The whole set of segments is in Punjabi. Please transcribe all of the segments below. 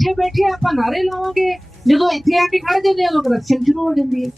ਉੱਥੇ ਬੈਠੇ ਆਪਾਂ ਨਾਰੇ ਲਾਵਾਂਗੇ। ਜਦੋਂ ਇੱਥੇ ਆ ਕੇ ਖੜ ਜਾਂਦੇ ਆ, ਲੋਕ ਕਰਪਸ਼ਨ ਸ਼ੁਰੂ ਹੋ ਜਾਂਦੀ ਹੈ।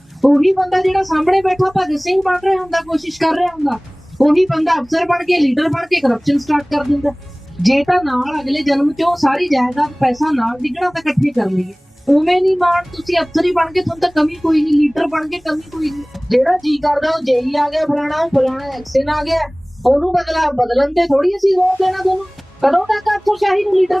ਉਹੀ ਬੰਦਾ ਜਿਹੜਾ ਸਾਹਮਣੇ ਬੈਠਾ, ਭਗਤ ਸਿੰਘ ਬਣ ਰਿਹਾ ਹੁੰਦਾ, ਕੋਸ਼ਿਸ਼ ਕਰ ਰਿਹਾ ਹੁੰਦਾ। ਉਹੀ ਬੰਦਾ ਅਫਸਰ ਬਣ ਕੇ, ਲੀਡਰ ਬਣ ਕੇ ਕਰਪਸ਼ਨ ਸਟਾਰਟ ਕਰ ਦਿੰਦਾ। ਜੇ ਤਾਂ ਨਾਲ ਅਗਲੇ ਜਨਮ 'ਚ ਉਹ ਸਾਰੀ ਜਾਇਦਾਦ ਪੈਸਾ ਨਾਲ ਡਿੱਗਣਾ ਤਾਂ ਇਕੱਠੀ ਕਰ ਲਈਏ। ਉਵੇਂ ਨਹੀਂ ਮਾਣ, ਤੁਸੀਂ ਅਫਸਰ ਹੀ ਬਣ ਕੇ, ਤੁਹਾਨੂੰ ਤਾਂ ਕਮੀ ਕੋਈ ਨਹੀਂ, ਲੀਡਰ ਬਣ ਕੇ ਕਮੀ ਕੋਈ ਨਹੀਂ। ਜਿਹੜਾ ਜੀ ਕਰਦਾ, ਉਹ ਜੇਈ ਆ ਗਿਆ, ਫਲਾਣਾ ਉਹ ਫਲਾਣਾ ਐਕਸ਼ਨ ਆ ਗਿਆ। ਉਹਨੂੰ ਬਦਲਾ, ਬਦਲਣ ਤੇ ਥੋੜੀ ਅਸੀਂ ਰੋਕ ਦੇਣਾ ਤੁਹਾਨੂੰ ਕਦੋਂ ਤੱਕ ਅਫਸਰਸ਼ਾਹੀ ਨੂੰ ਲੀਡਰ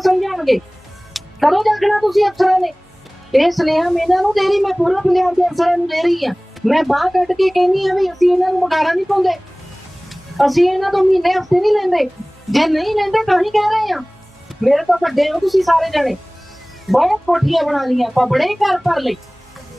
ਸਮਝਾਉਣਗੇ? ਕਦੋਂ ਜਾਗਣਾ ਤੁਸੀਂ ਅਫਸਰਾਂ ਨੇ। ਇਹ ਸੁਨੇਹਾ ਮੈਂ ਇਹਨਾਂ ਨੂੰ ਦੇ ਰਹੀ, ਮੈਂ ਪੂਰਾ ਪੰਜਾਬ ਦੇ ਅਫਸਰਾਂ ਨੂੰ ਦੇ ਰਹੀ ਆ ਮੈਂ ਬਾਹ ਕੱਢ ਕੇ ਕਹਿੰਦੀ ਆ ਵੀ ਅਸੀਂ ਇਹਨਾਂ ਨੂੰ ਮਗਾਰਾ ਨਹੀਂ ਪਾਉਂਦੇ। ਅਸੀਂ ਇਹਨਾਂ ਤੋਂ ਮਹੀਨੇ, ਹਫ਼ਤੇ ਨਹੀਂ ਲੈਂਦੇ। ਜੇ ਨਹੀਂ ਲੈਂਦੇ ਤਾਂ ਹੀ ਕਹਿ ਰਹੇ ਆ ਮੇਰੇ ਤੋਂ ਵੱਡੇ ਹੋ ਤੁਸੀਂ ਸਾਰੇ ਜਣੇ। ਬਹੁਤ ਕੋਠੀਆਂ ਬਣਾ ਲਈਆਂ ਆਪਾਂ ਬੜੇ ਘਰ ਭਰ ਲਈ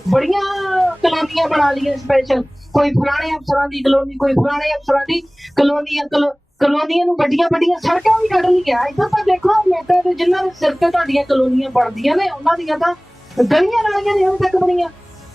ਬੜੀਆਂ ਕਲੋਨੀਆਂ ਬਣਾ ਲਈਆਂ ਸਪੈਸ਼ਲ ਕੋਈ ਫਲਾਣੇ ਅਫਸਰਾਂ ਦੀ ਕਲੋਨੀ, ਕੋਈ ਫਲਾਣੇ ਅਫਸਰਾਂ ਦੀ ਕਲੋਨੀ ਕਲੋ- ਕਲੋਨੀਆਂ ਨੂੰ ਵੱਡੀਆਂ ਵੱਡੀਆਂ ਸੜਕਾਂ ਵੀ ਕੱਢ ਲਈਆਂ। ਇੱਧਰ ਤਾਂ ਦੇਖੋ ਲੋਕਾਂ ਦੇ ਜਿਨ੍ਹਾਂ ਦੇ ਸਿਰ ਤੇ ਤੁਹਾਡੀਆਂ ਕਲੋਨੀਆਂ ਬਣਦੀਆਂ ਨੇ, ਉਹਨਾਂ ਦੀਆਂ ਤਾਂ ਗਲੀਆਂ ਨਾਲੀਆਂ ਨਹੀਂ ਹੁਣ ਤੱਕ ਬਣੀਆਂ।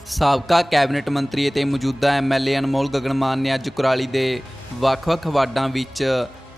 ਸਾਬਕਾ ਕੈਬਨਿਟ ਮੰਤਰੀ ਅਤੇ ਮੌਜੂਦਾ ਐਮਐਲਏ ਅਨਮੋਲ ਗਗਨਮਾਨ ਨੇ ਅੱਜ ਕੁਰਾਲੀ ਦੇ ਵੱਖ-ਵੱਖ ਵਾਰਡਾਂ ਵਿੱਚ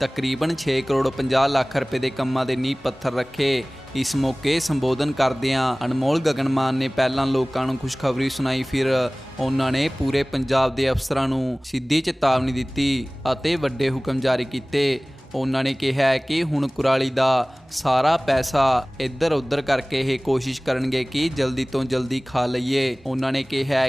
ਤਕਰੀਬਨ 6 ਕਰੋੜ 50 ਲੱਖ ਰੁਪਏ ਦੇ ਕੰਮਾਂ ਦੇ ਨੀਂਹ ਪੱਥਰ ਰੱਖੇ। ਇਸ ਮੌਕੇ ਸੰਬੋਧਨ ਕਰਦਿਆਂ ਅਨਮੋਲ ਗਗਨਮਾਨ ਨੇ ਪਹਿਲਾਂ ਲੋਕਾਂ ਨੂੰ ਖੁਸ਼ਖਬਰੀ ਸੁਣਾਈ, ਫਿਰ ਉਹਨਾਂ ਨੇ ਪੂਰੇ ਪੰਜਾਬ ਦੇ ਅਫਸਰਾਂ ਨੂੰ ਸਿੱਧੀ ਚੇਤਾਵਨੀ ਦਿੱਤੀ ਅਤੇ ਵੱਡੇ ਹੁਕਮ ਜਾਰੀ ਕੀਤੇ। ਉਹਨਾਂ ਨੇ ਕਿਹਾ ਕਿ ਹੁਣ ਕੁਰਾਲੀ ਦਾ ਸਾਰਾ ਪੈਸਾ ਇੱਧਰ ਉੱਧਰ ਕਰਕੇ ਇਹ ਕੋਸ਼ਿਸ਼ ਕਰਨਗੇ ਕਿ ਜਲਦੀ ਤੋਂ ਜਲਦੀ ਖਾ ਲਈਏ। ਉਹਨਾਂ ਨੇ ਕਿਹਾ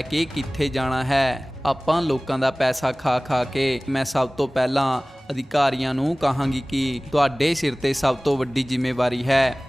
ਕਿ ਕਿੱਥੇ ਜਾਣਾ ਹੈ? ਆਪਾਂ ਲੋਕਾਂ ਦਾ ਪੈਸਾ ਖਾ ਖਾ ਕੇ ਮੈਂ ਸਭ ਤੋਂ ਪਹਿਲਾਂ ਅਧਿਕਾਰੀਆਂ ਨੂੰ ਕਹਾਂਗੀ ਕਿ ਤੁਹਾਡੇ ਸਿਰ ਤੇ ਸਭ ਤੋਂ ਵੱਡੀ ਜ਼ਿੰਮੇਵਾਰੀ ਹੈ।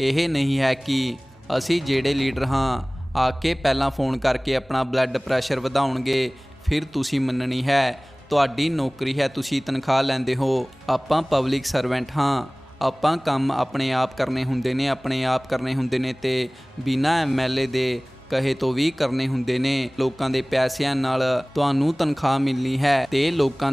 ਇਹ ਨਹੀਂ ਹੈ ਕਿ ਅਸੀਂ ਜਿਹੜੇ ਲੀਡਰ ਹਾਂ ਆ ਕੇ ਪਹਿਲਾਂ ਫੋਨ ਕਰਕੇ ਆਪਣਾ ਬਲੱਡ ਪ੍ਰੈਸ਼ਰ ਵਧਾਉਣਗੇ, ਫਿਰ ਤੁਸੀਂ ਮੰਨਣੀ ਹੈ, ਤੁਹਾਡੀ ਨੌਕਰੀ ਹੈ, ਤੁਸੀਂ ਤਨਖਾਹ ਲੈਂਦੇ ਹੋ। ਆਪਾਂ ਪਬਲਿਕ ਸਰਵੈਂਟ ਹਾਂ, ਆਪਾਂ ਕੰਮ ਆਪਣੇ ਆਪ ਕਰਨੇ ਹੁੰਦੇ ਨੇ, ਆਪਣੇ ਆਪ ਕਰਨੇ ਹੁੰਦੇ ਨੇ ਤੇ ਬਿਨਾਂ ਐਮਐਲਏ ਦੇ ਕਹੇ ਤੋਂ ਵੀ ਕਰਨੇ ਹੁੰਦੇ ਨੇ। ਲੋਕਾਂ ਦੇ ਪੈਸਿਆਂ ਨਾਲ ਤੁਹਾਨੂੰ ਤਨਖਾਹ ਮਿਲਣੀ ਹੈ ਤੇ ਲੋਕਾਂ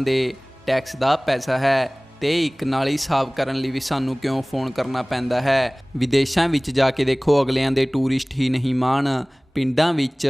ਦੇ ਟੈਕਸ ਦਾ ਪੈਸਾ ਹੈ। ਤੇ ਇੱਕ ਨਾਲ ਹੀ ਸਾਫ਼ ਕਰਨ ਲਈ ਵੀ ਸਾਨੂੰ ਕਿਉਂ ਫੋਨ ਕਰਨਾ ਪੈਂਦਾ ਹੈ? ਵਿਦੇਸ਼ਾਂ ਵਿੱਚ ਜਾ ਕੇ ਦੇਖੋ, ਅਗਲਿਆਂ ਦੇ ਟੂਰਿਸਟ ਹੀ ਨਹੀਂ ਮਾਣ। ਪਿੰਡਾਂ ਵਿੱਚ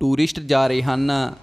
ਟੂਰਿਸਟ ਜਾ ਰਹੇ ਹਨ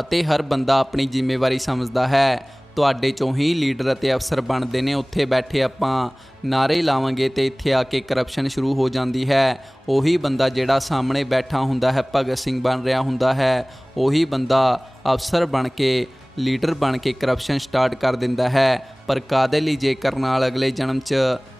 ਅਤੇ ਹਰ ਬੰਦਾ ਆਪਣੀ ਜ਼ਿੰਮੇਵਾਰੀ ਸਮਝਦਾ ਹੈ। ਤੁਹਾਡੇ ਚੋਂ ਹੀ ਲੀਡਰ ਅਤੇ ਅਫਸਰ ਬਣਦੇ ਨੇ। ਉੱਥੇ ਬੈਠੇ ਆਪਾਂ ਨਾਰੇ ਲਾਵਾਂਗੇ ਤੇ ਇੱਥੇ ਆ ਕੇ ਕਰਪਸ਼ਨ ਸ਼ੁਰੂ ਹੋ ਜਾਂਦੀ ਹੈ। ਉਹੀ ਬੰਦਾ ਜਿਹੜਾ ਸਾਹਮਣੇ ਬੈਠਾ ਹੁੰਦਾ ਹੈ, ਭਗਤ ਸਿੰਘ ਬਣ ਰਿਹਾ ਹੁੰਦਾ ਹੈ, ਉਹੀ ਬੰਦਾ ਅਫਸਰ ਬਣ ਕੇ, ਲੀਡਰ ਬਣ ਕੇ ਕਰਪਸ਼ਨ ਸਟਾਰਟ ਕਰ ਦਿੰਦਾ ਹੈ। ਪਰ ਕਾਦੇ ਲਈ ਜੇਕਰ ਨਾਲ ਅਗਲੇ ਜਨਮ 'ਚ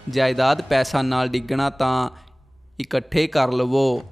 ਜਾਇਦਾਦ ਪੈਸਾ ਨਾਲ ਡਿੱਗਣਾ ਤਾਂ ਇਕੱਠੇ ਕਰ ਲਵੋ।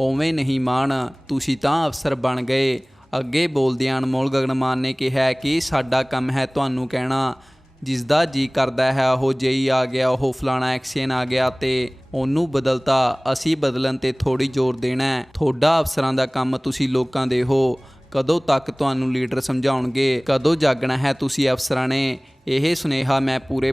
ਉਵੇਂ ਨਹੀਂ ਮਾਣ, ਤੁਸੀਂ ਤਾਂ ਅਫਸਰ ਬਣ ਗਏ। ਅੱਗੇ ਬੋਲਦਿਆਂ ਅਨਮੋਲ ਗਗਨਮਾਨ ਨੇ ਕਿਹਾ, ਕਿ ਸਾਡਾ ਕੰਮ ਹੈ ਤੁਹਾਨੂੰ ਕਹਿਣਾ? ਜਿਸ ਦਾ ਜੀ ਕਰਦਾ ਹੈ, ਉਹ ਜੇਈ ਆ ਗਿਆ, ਉਹ ਫਲਾਣਾ ਐਕਸ਼ਨ ਆ ਗਿਆ ਤੇ ਉਹਨੂੰ ਬਦਲਤਾ। ਅਸੀਂ ਬਦਲਣ ਤੇ ਥੋੜੀ ਜ਼ੋਰ ਦੇਣਾ ਹੈ। ਤੁਹਾਡਾ ਅਫਸਰਾਂ ਦਾ ਕੰਮ ਤੁਸੀਂ ਲੋਕਾਂ ਦੇ ਹੋ। ਕਦੋਂ ਤੱਕ ਤੁਹਾਨੂੰ ਲੀਡਰ ਸਮਝਾਉਣਗੇ? ਕਦੋਂ ਜਾਗਣਾ ਹੈ ਤੁਸੀਂ ਅਫਸਰਾਂ ਨੇ? ਇਹ ਸੁਨੇਹਾ ਮੈਂ ਪੂਰੇ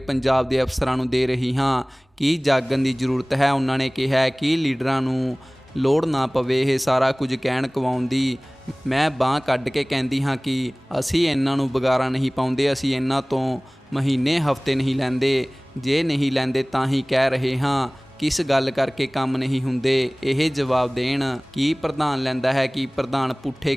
ਪੰਜਾਬ ਦੇ ਅਫਸਰਾਂ ਨੂੰ ਦੇ ਰਹੀ ਹਾਂ। ਕਿ ਜਾਗਣ ਦੀ ਜ਼ਰੂਰਤ ਹੈ? ਉਹਨਾਂ ਨੇ ਕਿਹਾ ਕਿ ਲੀਡਰਾਂ ਨੂੰ ਲੋੜ ਨਾ ਪਵੇ, ਇਹ ਸਾਰਾ ਕੁਝ ਕਹਿਣ ਕਵਾਉਣ ਦੀ। ਮੈਂ ਬਾਹ ਕੱਢ ਕੇ ਕਹਿੰਦੀ ਹਾਂ ਕਿ ਅਸੀਂ ਇਹਨਾਂ ਨੂੰ ਬਗਾਰਾ ਨਹੀਂ ਪਾਉਂਦੇ, ਅਸੀਂ ਇਹਨਾਂ ਤੋਂ ਮਹੀਨੇ, ਹਫ਼ਤੇ ਨਹੀਂ ਲੈਂਦੇ। ਜੇ ਨਹੀਂ ਲੈਂਦੇ ਤਾਂ ਹੀ ਕਹਿ ਰਹੇ ਹਾਂ, ਕਿਸ ਗੱਲ ਕਰਕੇ ਕੰਮ ਨਹੀਂ ਹੁੰਦੇ? ਇਹ ਜਵਾਬ ਦੇਣ ਕੀ ਪ੍ਰਧਾਨ ਲੈਂਦਾ ਹੈ, ਕਿ ਪ੍ਰਧਾਨ ਪੁੱਠੇ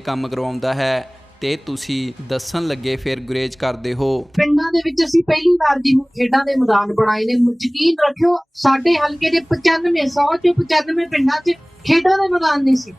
ਕੰਮ ਕਰਵਾਉਂਦਾ ਹੈ? ਤੇ ਤੁਸੀਂ ਦੱਸਣ ਲੱਗੇ, ਫਿਰ ਗੁਰੇਜ ਕਰਦੇ ਹੋ। ਪਿੰਡਾਂ ਦੇ ਵਿੱਚ ਅਸੀਂ ਪਹਿਲੀ ਵਾਰ ਜੀ ਖੇਡਾਂ ਦੇ ਮੈਦਾਨ ਬਣਾਏ ਨੇ। ਯਕੀਨ ਰੱਖਿਓ, ਸਾਡੇ ਹਲਕੇ ਦੇ 95 100 ਚੋਂ 95 ਪਿੰਡਾਂ 'ਚ ਖੇਡਾਂ ਦੇ ਮੈਦਾਨ ਨਹੀਂ ਸੀ।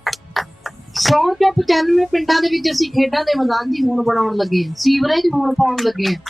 100 ਚੋਂ 95 ਪਿੰਡਾਂ ਦੇ ਵਿੱਚ ਅਸੀਂ ਖੇਡਾਂ ਦੇ ਮੈਦਾਨ ਜੀ ਹੁਣ ਬਣਾਉਣ ਲੱਗੇ ਹਾਂ। ਸੀਵਰੇਜ ਹੁਣ ਪਾਉਣ ਲੱਗੇ ਹਾਂ।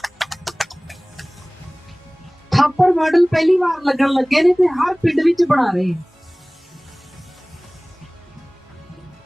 ਥਾਪਰ ਮਾਡਲ ਪਹਿਲੀ ਵਾਰ ਲੱਗਣ ਲੱਗੇ ਨੇ ਤੇ ਹਰ ਪਿੰਡ ਵਿੱਚ ਬਣਾ ਰਹੇ ਹਾਂ।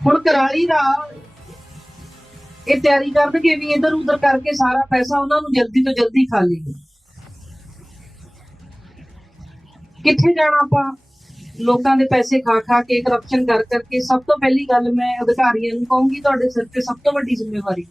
ਹੁਣ ਕਰਾਲੀ ਦਾ ਇਹ ਤਿਆਰੀ ਕਰਨਗੇ ਵੀ ਇਧਰ ਉਧਰ ਕਰਕੇ ਸਾਰਾ ਪੈਸਾ ਉਹਨਾਂ ਨੂੰ ਜਲਦੀ ਤੋਂ ਜਲਦੀ ਖਾ ਲਈਏ। ਕਿੱਥੇ ਜਾਣਾ ਆਪਾਂ? ਲੋਕਾਂ ਦੇ ਪੈਸੇ ਖਾ ਖਾ ਕੇ ਕਰਪਸ਼ਨ ਕਰ ਕਰਕੇ ਸਭ ਤੋਂ ਪਹਿਲੀ ਗੱਲ ਮੈਂ ਅਧਿਕਾਰੀਆਂ ਨੂੰ ਕਹੂੰਗੀ, ਤੁਹਾਡੇ ਸਿਰ ਤੇ ਸਭ ਤੋਂ ਵੱਡੀ ਜ਼ਿੰਮੇਵਾਰੀ।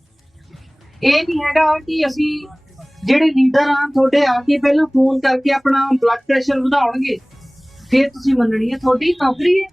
ਇਹ ਨਹੀਂ ਹੈਗਾ ਕਿ ਅਸੀਂ ਜਿਹੜੇ ਲੀਡਰ ਆ ਤੁਹਾਡੇ ਆ ਕੇ ਪਹਿਲਾਂ ਫੋਨ ਕਰਕੇ ਆਪਣਾ ਬਲੱਡ ਪ੍ਰੈਸ਼ਰ ਵਧਾਉਣਗੇ। ਫਿਰ ਤੁਸੀਂ ਮੰਨਣੀ ਹੈ, ਤੁਹਾਡੀ ਨੌਕਰੀ ਹੈ।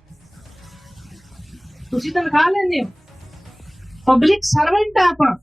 ਤੁਸੀਂ ਤਨਖਾਹ ਲੈਂਦੇ ਹੋ। ਪਬਲਿਕ ਸਰਵੈਂਟ ਆ ਆਪਾਂ।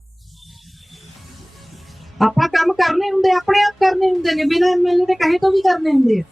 ਆਪਾਂ ਕੰਮ ਕਰਨੇ ਹੁੰਦੇ, ਆਪਣੇ ਆਪ ਕਰਨੇ ਹੁੰਦੇ ਨੇ, ਬਿਨਾਂ ਐਮਐਲਏ ਦੇ ਕਹੇ ਤੋਂ ਵੀ ਕਰਨੇ ਹੁੰਦੇ ਆ।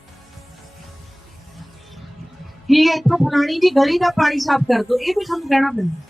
ਹੀ ਇੱਥੋਂ ਫਲਾਣੀ ਜੀ ਗਲੀ ਦਾ ਪਾਣੀ ਸਾਫ਼ ਕਰ ਦੋ, ਇਹ ਵੀ ਤੁਹਾਨੂੰ ਕਹਿਣਾ ਪੈਂਦਾ।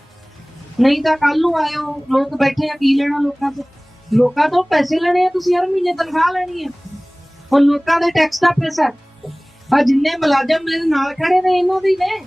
ਨਹੀਂ ਤਾਂ ਕੱਲ ਨੂੰ ਆਇਓ, ਲੋਕ ਬੈਠੇ ਆ, ਕੀ ਲੈਣਾ ਲੋਕਾਂ ਤੋਂ? ਲੋਕਾਂ ਤੋਂ ਪੈਸੇ ਲੈਣੇ ਆ, ਤੁਸੀਂ ਹਰ ਮਹੀਨੇ ਤਨਖਾਹ ਲੈਣੀ ਆ। ਹੁਣ ਲੋਕਾਂ ਦੇ ਟੈਕਸ ਦਾ ਪੈਸਾ ਆ ਜਿੰਨੇ ਮੁਲਾਜ਼ਮ ਮੇਰੇ ਨਾਲ ਖੜੇ ਨੇ, ਇਹਨਾਂ ਦੇ ਨੇ।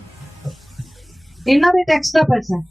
ਇਹਨਾਂ ਦੇ ਟੈਕਸ ਦਾ ਪੈਸਾ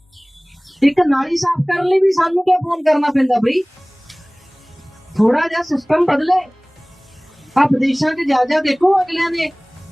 ਇੱਕ ਨਾਲੀ ਸਾਫ਼ ਕਰਨ ਲਈ ਵੀ ਸਾਨੂੰ ਕਿਉਂ ਫੋਨ ਕਰਨਾ ਪੈਂਦਾ ਬਈ? ਥੋੜਾ ਜਿਹਾ ਸਿਸਟਮ ਬਦਲੇ। ਆ ਵਿਦੇਸ਼ਾਂ 'ਚ ਜਾ ਜਾ ਦੇਖੋ ਅਗਲਿਆਂ ਦੇ।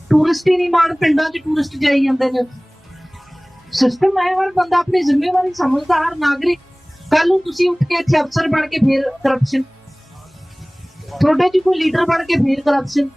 ਟੂਰਿਸਟ ਹੀ ਨਹੀਂ ਮਾਣ ਪਿੰਡਾਂ 'ਚ ਟੂਰਿਸਟ ਜਾਈ ਜਾਂਦੇ ਨੇ। ਸਿਸਟਮ ਹੈ ਹਰ ਬੰਦਾ ਆਪਣੀ ਜ਼ਿੰਮੇਵਾਰੀ ਸਮਝਦਾ ਹਰ ਨਾਗਰਿਕ। ਕੱਲ ਨੂੰ ਤੁਸੀਂ ਉੱਠ ਕੇ ਇੱਥੇ ਅਫਸਰ ਬਣ ਕੇ ਫੇਰ ਕਰਪਸ਼ਨ ਤੁਹਾਡੇ 'ਚ ਕੋਈ ਲੀਡਰ ਬਣ ਕੇ ਫੇਰ ਕਰਪਸ਼ਨ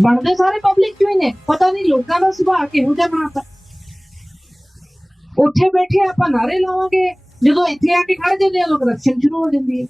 ਬਣਦੇ ਸਾਰੇ ਪਬਲਿਕ ਚੋਂ ਨੇ? ਪਤਾ ਨਹੀਂ ਲੋਕਾਂ ਦਾ ਸੁਭਾਅ ਕਿਹੋ ਜਿਹਾ ਬਣਾਤਾ ਉੱਥੇ ਬੈਠੇ ਆਪਾਂ ਨਾਰੇ ਲਾਵਾਂਗੇ। ਜਦੋਂ ਇੱਥੇ ਆ ਕੇ ਖੜ ਜਾਂਦੇ ਆ, ਲੋਕ ਕਰਪਸ਼ਨ ਸ਼ੁਰੂ ਹੋ ਜਾਂਦੀ ਹੈ।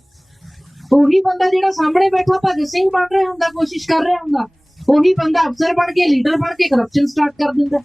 ਉਹੀ ਬੰਦਾ ਜਿਹੜਾ ਸਾਹਮਣੇ ਬੈਠਾ ਭਗਤ ਸਿੰਘ ਬਣ ਰਿਹਾ ਹੁੰਦਾ, ਕੋਸ਼ਿਸ਼ ਕਰ ਰਿਹਾ ਹੁੰਦਾ, ਉਹੀ ਬੰਦਾ ਅਫਸਰ ਬਣ ਕੇ, ਲੀਡਰ ਬਣ ਕੇ ਕਰਪਸ਼ਨ ਸਟਾਰਟ ਕਰ ਦਿੰਦਾ।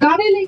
ਕਾਹਦੇ ਲਈ?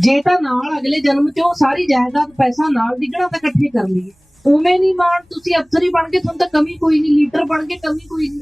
ਜੇ ਤਾਂ ਨਾਲ ਅਗਲੇ ਜਨਮ ਚ ਉਹ ਸਾਰੀ ਜਾਇਦਾਦ ਪੈਸਾ ਨਾਲ ਡਿੱਗਣਾ ਤਾਂ ਇਕੱਠੇ ਕਰ ਲਈਏ। ਉਵੇਂ ਨਹੀਂ ਮਾਣ, ਤੁਸੀਂ ਅਫਸਰ ਹੀ ਬਣ ਕੇ, ਤੁਹਾਨੂੰ ਤਾਂ ਕਮੀ ਕੋਈ ਨਹੀਂ, ਲੀਡਰ ਬਣ ਕੇ ਕਮੀ ਕੋਈ ਨਹੀਂ।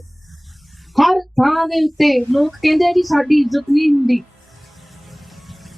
ਹਰ ਥਾਂ ਦੇ ਉੱਤੇ ਲੋਕ ਕਹਿੰਦੇ ਆ ਜੀ, ਸਾਡੀ ਇੱਜ਼ਤ ਨਹੀਂ ਹੁੰਦੀ।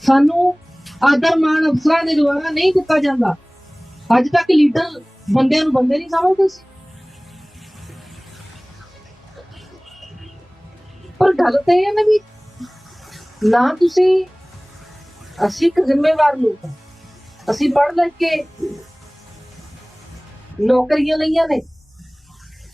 ਸਾਨੂੰ ਆਦਰ ਮਾਨ ਅਫਸਰਾਂ ਦੇ ਦੁਆਰਾ ਨਹੀਂ ਦਿੱਤਾ ਜਾਂਦਾ। ਅੱਜ ਤੱਕ ਲੀਡਰ ਬੰਦਿਆਂ ਨੂੰ ਬੰਦੇ ਨਹੀਂ ਸਮਝਦੇ ਸੀ। ਪਰ ਗੱਲ ਤਾਂ ਇਹ ਹੈ ਨਾ ਵੀ ਨਾ ਤੁਸੀਂ, ਅਸੀਂ ਇੱਕ ਜ਼ਿੰਮੇਵਾਰ ਲੋਕ ਅਸੀਂ ਪੜ੍ਹ ਲਿਖ ਕੇ ਨੌਕਰੀਆਂ ਲਈਆਂ ਨੇ।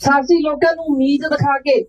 ਸਾਸੀ ਲੋਕਾਂ ਨੂੰ ਉਮੀਦ ਦਿਖਾ ਕੇ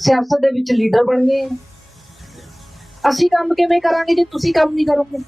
ਸਿਆਸਤ ਦੇ ਵਿੱਚ ਲੀਡਰ ਬਣ ਗਏ। ਅਸੀਂ ਕੰਮ ਕਿਵੇਂ ਕਰਾਂਗੇ ਜੇ ਤੁਸੀਂ ਕੰਮ ਨਹੀਂ ਕਰੋਗੇ?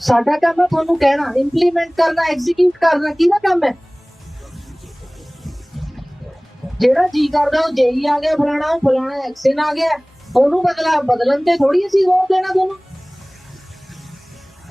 ਸਾਡਾ ਕੰਮ ਹੈ ਤੁਹਾਨੂੰ ਕਹਿਣਾ ਇੰਪਲੀਮੈਂਟ ਕਰਨਾ ਐਗਜ਼ੀਕਿਊਟ ਕਰਨਾ, ਕਿਹਦਾ ਕੰਮ ਹੈ? ਜਿਹੜਾ ਜੀ ਕਰਦਾ ਉਹ ਜੇਈ ਆ ਗਿਆ, ਫਲਾਣਾ ਉਹ ਫਲਾਣਾ ਐਕਸ਼ਨ ਆ ਗਿਆ, ਉਹਨੂੰ ਬਦਲਾ, ਬਦਲਣ ਤੇ ਥੋੜੀ ਅਸੀਂ ਜ਼ੋਰ ਦੇਣਾ ਤੁਹਾਨੂੰ।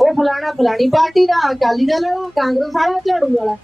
ਉਹ ਫਲਾਣਾ, ਫਲਾਣੀ ਪਾਰਟੀ ਦਾ, ਅਕਾਲੀ ਦਲ ਵਾਲਾ, ਕਾਂਗਰਸ ਵਾਲਾ, ਝਾੜੂ ਵਾਲਾ।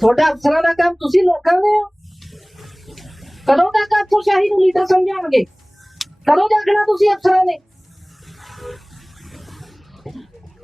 ਤੁਹਾਡਾ ਅਫਸਰਾਂ ਦਾ ਕੰਮ ਤੁਸੀਂ ਲੋਕਾਂ ਦੇ ਹੋ। ਕਦੋਂ ਤੱਕ ਅਫਸਰਸ਼ਾਹੀ ਨੂੰ ਲੀਡਰ ਸਮਝਾਉਣਗੇ? ਕਦੋਂ ਜਾਗਣਾ ਤੁਸੀਂ ਅਫਸਰਾਂ ਨੇ।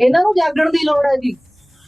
ਇਹਨਾਂ ਨੂੰ ਜਾਗਣ ਦੀ ਲੋੜ ਹੈ ਜੀ।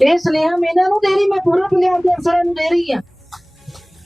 ਇਹ ਸੁਨੇਹਾ ਮੈਂ ਇਹਨਾਂ ਨੂੰ ਦੇ ਰਹੀ, ਮੈਂ ਪੂਰੇ ਪੰਜਾਬ ਦੇ ਅਫਸਰਾਂ ਨੂੰ ਦੇ ਰਹੀ ਹਾਂ।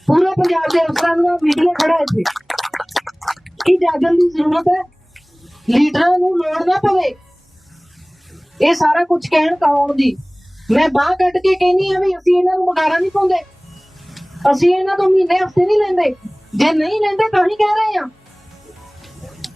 ਪੂਰੇ ਪੰਜਾਬ ਦੇ ਅਫਸਰਾਂ ਨੂੰ ਮੀਡੀਆ ਖੜਾ ਇੱਥੇ। ਕੀ ਜਾਗਣ ਦੀ ਜ਼ਰੂਰਤ ਹੈ? ਲੀਡਰਾਂ ਨੂੰ ਲੋੜ ਨਾ ਪਵੇ। ਇਹ ਸਾਰਾ ਕੁਝ ਕਹਿਣ ਕਾਉਣ ਦੀ? ਮੈਂ ਬਾਹ ਕੱਢ ਕੇ ਕਹਿੰਨੀ ਆ ਵੀ ਅਸੀਂ ਇਹਨਾਂ ਨੂੰ ਮਗਾਰਾ ਨਹੀਂ ਪਾਉਂਦੇ। ਅਸੀਂ ਇਹਨਾਂ ਤੋਂ ਮਹੀਨੇ ਹਫ਼ਤੇ ਨਹੀਂ ਲੈਂਦੇ। ਜੇ ਨਹੀਂ ਲੈਂਦੇ ਤਾਂ ਹੀ ਕਹਿ ਰਹੇ ਆ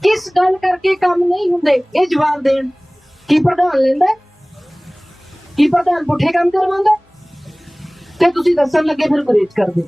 ਕਿਸ ਗੱਲ ਕਰਕੇ ਕੰਮ ਨਹੀਂ ਹੁੰਦੇ। ਇਹ ਜਵਾਬ ਦੇਣ। ਕੀ ਪ੍ਰਧਾਨ ਲੈਂਦਾ ਕੀ ਪ੍ਰਧਾਨ ਪੁੱਠੇ ਕੰਮ ਕਰਵਾਉਂਦਾ ਤੇ ਤੁਸੀਂ ਦੱਸਣ ਲੱਗੇ ਫਿਰ ਗੁਰੇਜ ਕਰਦੇ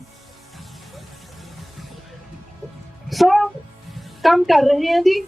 ਸੋ, ਕੰਮ ਕਰ ਰਹੇ ਆ ਜੀ।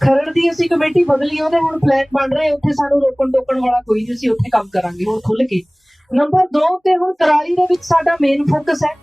ਖਰੜ ਦੀ ਅਸੀਂ ਕਮੇਟੀ ਬਦਲੀ, ਉਹਦੇ ਹੁਣ ਪਲਾਨ ਬਣ ਰਹੇ। ਉੱਥੇ ਸਾਨੂੰ ਰੋਕਣ ਟੋਕਣ ਵਾਲਾ ਕੋਈ ਨਹੀਂ, ਅਸੀਂ ਉੱਥੇ ਕੰਮ ਕਰਾਂਗੇ। ਹੁਣ ਖੁੱਲ ਕੇ। ਨੰਬਰ 2 ਤੇ ਹੁਣ ਕਰਾਲੀ ਦੇ ਵਿੱਚ ਸਾਡਾ ਮੇਨ ਫੋਕਸ ਹੈ।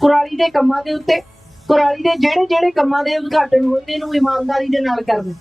ਕੁਰਾਲੀ ਦੇ ਕੰਮਾਂ ਦੇ ਉੱਤੇ। ਕੁਰਾਲੀ ਦੇ ਜਿਹੜੇ ਜਿਹੜੇ ਕੰਮਾਂ ਦੇ ਉਦਘਾਟਨ ਹੋਏ ਨੇ ਨੂੰ ਇਮਾਨਦਾਰੀ ਦੇ ਨਾਲ ਕਰਨਾ।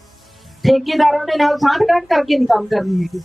ਠੇਕੇਦਾਰਾਂ ਦੇ ਨਾਲ ਸਾਂਠ-ਗਾਂਠ ਕਰਕੇ ਨਹੀਂ ਕੰਮ ਕਰਨੀ ਹੈਗੀ।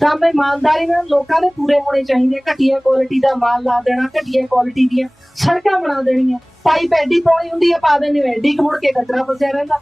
ਤਾਂ ਮੈਂ ਇਮਾਨਦਾਰੀ ਨਾਲ ਲੋਕਾਂ ਦੇ ਪੂਰੇ ਹੋਣੇ ਚਾਹੀਦੇ ਘਟੀਆ ਕੁਆਲਿਟੀ ਦਾ ਮਾਲ ਲਾ ਦੇਣਾ, ਘਟੀਆ ਕੁਆਲਿਟੀ ਦੀਆਂ ਸੜਕਾਂ ਬਣਾ ਦੇਣੀਆਂ। ਪਾਈਪ ਐਡੀ ਪਾਉਣੀ ਹੁੰਦੀ ਹੈ ਪਾ ਦੇਣੀ ਐਡੀ ਕੁ ਕੇ ਕਚਰਾ ਫਸਿਆ ਰਹਿੰਦਾ।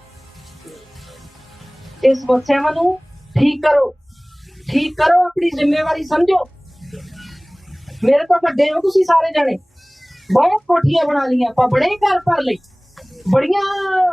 ਇਸ ਸਮੱਸਿਆਵਾਂ ਨੂੰ ਠੀਕ ਕਰੋ। ਠੀਕ ਕਰੋ, ਆਪਣੀ ਜ਼ਿੰਮੇਵਾਰੀ ਸਮਝੋ। ਮੇਰੇ ਤੋਂ ਵੱਡੇ ਹੋ ਤੁਸੀਂ ਸਾਰੇ ਜਾਣੇ। ਬਹੁਤ ਕੋਠੀਆਂ ਬਣਾ ਲਈਆਂ, ਆਪਾਂ ਬੜੇ ਘਰ ਭਰ ਲਈ ਬੜੀਆਂ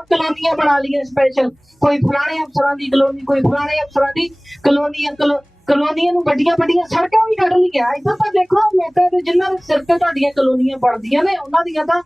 ਕਲੋਨੀਆਂ ਬਣਾ ਲਈਆਂ ਸਪੈਸ਼ਲ ਕੋਈ ਫਲਾਣੇ ਅਫਸਰਾਂ ਦੀ ਕਲੋਨੀ, ਕੋਈ ਫਲਾਣੇ ਅਫਸਰਾਂ ਦੀ ਕਲੋਨੀਆਂ ਕਲੋ- ਕਲੋਨੀਆਂ ਨੂੰ ਵੱਡੀਆਂ ਵੱਡੀਆਂ ਸੜਕਾਂ ਵੀ ਕੱਢ ਲਈਆਂ। ਇੱਧਰ ਤਾਂ ਦੇਖੋ, ਲੋਕਾਂ ਦੇ ਜਿਨ੍ਹਾਂ ਦੇ ਸਿਰ ਤੇ ਤੁਹਾਡੀਆਂ ਕਲੋਨੀਆਂ ਬਣਦੀਆਂ ਨੇ, ਉਹਨਾਂ ਦੀਆਂ ਤਾਂ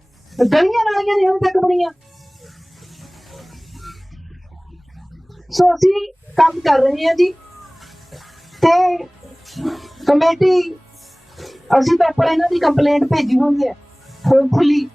ਗਲੀਆਂ ਨਾਲੀਆਂ ਨਹੀਂ ਹੁਣ ਤੱਕ ਬਣੀਆਂ। ਸੋ ਅਸੀਂ ਕੰਮ ਕਰ ਰਹੇ ਹਾਂ ਜੀ। ਤੇ ਕਮੇਟੀ, ਅਸੀਂ ਤਾਂ ਉੱਪਰ ਇਹਨਾਂ ਦੀ ਕੰਪਲੇਂਟ ਭੇਜੀ ਹੋਈ ਹੈ। ਹੋਪਫੁਲੀ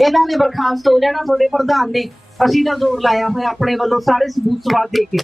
ਇਹਨਾਂ ਨੇ ਬਰਖਾਸਤ ਹੋ ਜਾਣਾ, ਤੁਹਾਡੇ ਪ੍ਰਧਾਨ ਨੇ। ਅਸੀਂ ਤਾਂ ਜ਼ੋਰ ਲਾਇਆ ਹੋਇਆ ਆਪਣੇ ਵੱਲੋਂ ਸਾਰੇ ਸਬੂਤ ਸਵਾਦ ਦੇ ਕੇ।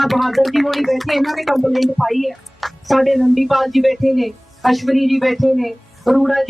ਆ ਬਹਾਦਰ ਜੀ ਹੋਣੀ ਬੈਠੇ, ਇਹਨਾਂ ਨੇ ਕੰਪਲੇਂਟ ਪਾਈ ਹੈ। ਸਾਡੇ ਨੰਦੀਪਾਲ ਜੀ ਬੈਠੇ ਨੇ, ਅਸ਼ਵਨੀ ਜੀ ਬੈਠੇ ਨੇ, ਅਰੂੜਾ ਜੀ